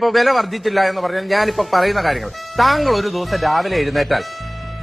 ഇപ്പൊ വില വർദ്ധിച്ചില്ല എന്ന് പറഞ്ഞാൽ ഞാനിപ്പോ പറയുന്ന കാര്യങ്ങൾ. താങ്കൾ ഒരു ദിവസം രാവിലെ എഴുന്നേറ്റാൽ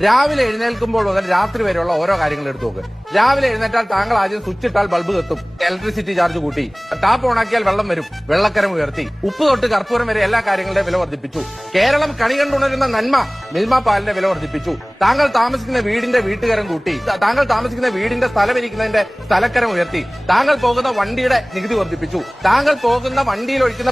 രാവിലെ എഴുന്നേൽക്കുമ്പോൾ മുതൽ രാത്രി വരെയുള്ള ഓരോ കാര്യങ്ങൾ എടുത്തു നോക്ക്. രാവിലെ എഴുന്നേറ്റാൽ താങ്കൾ ആദ്യം സ്വിച്ച് ഇട്ടാൽ ബൾബ് കത്തും. ഇലക്ട്രിസിറ്റി ചാർജ് കൂട്ടി. ടാപ്പ് ഓണാക്കിയാൽ വെള്ളം വരും. വെള്ളക്കരം ഉയർത്തി. ഉപ്പ് തൊട്ട് കർപ്പൂരം വരെ എല്ലാ കാര്യങ്ങളുടെ വില വർദ്ധിപ്പിച്ചു. കേരളം കണി കണ്ടുണരുന്ന നന്മ മിൽമ പാലിന്റെ വില വർദ്ധിപ്പിച്ചു. താങ്കൾ താമസിക്കുന്ന വീടിന്റെ വീട്ടുകരം കൂട്ടി. താങ്കൾ താമസിക്കുന്ന വീടിന്റെ സ്ഥലം ഇരിക്കുന്നതിന്റെ സ്ഥലക്കരം ഉയർത്തി. താങ്കൾ പോകുന്ന വണ്ടിയുടെ നികുതി വർദ്ധിപ്പിച്ചു. താങ്കൾ പോകുന്ന വണ്ടിയിൽ ഒഴിക്കുന്ന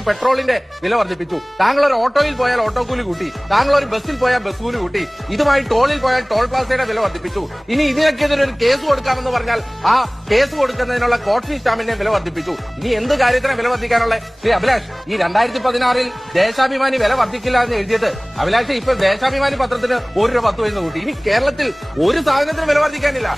പെട്രോളിന്റെ വില വർദ്ധിപ്പിച്ചു. താങ്കൾ ഒരു ഓട്ടോയിൽ പോയാൽ ഓട്ടോ കൂലി കൂട്ടി. താങ്കൾ ഒരു ബസ്സിൽ പോയാൽ ബസ് കൂലി കൂട്ടി. ഇതുമായി ടോളിൽ പോയാൽ ടോൾ പ്ലാസയുടെ വില വർദ്ധിപ്പിച്ചു. ഇനി ഇതിനൊക്കെതിരെ ഒരു കേസ് കൊടുക്കാമെന്ന് പറഞ്ഞാൽ ആ കേസ് കൊടുക്കുന്നതിനുള്ള കോട്ടറി സ്റ്റാമ്പിന്റെ വില വർദ്ധിപ്പിച്ചു ഇനി എന്ത് കാര്യത്തിനാണ് വില വർദ്ധിക്കാനുള്ള ശ്രീ അഭിലാഷ് ഈ രണ്ടായിരത്തി പതിനാറിൽ ദേശാഭിമാനി വില വർദ്ധിക്കില്ല എന്ന് എഴുതിയത് അഭിലാഷ് ഇപ്പൊ ദേശാഭിമാനി പത്രത്തിന് ഒരു രൂപ പത്ത് പൈസ കൂട്ടി. ഇനി കേരളത്തിൽ ഒരു സാധനത്തിന് വില വർദ്ധിക്കാനില്ല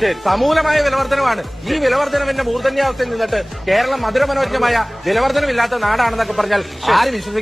സമൂലമായ വിലവർദ്ധനമാണ്. ഈ വിലവർദ്ധനവിന്റെ മൂർധന്യാവസ്ഥയിൽ നിന്നിട്ട് കേരളം മധുരമനോജ്ഞമായ വിലവർദ്ധനമില്ലാത്ത നാടാണെന്നൊക്കെ പറഞ്ഞാൽ ആര് വിശ്വസിക്കും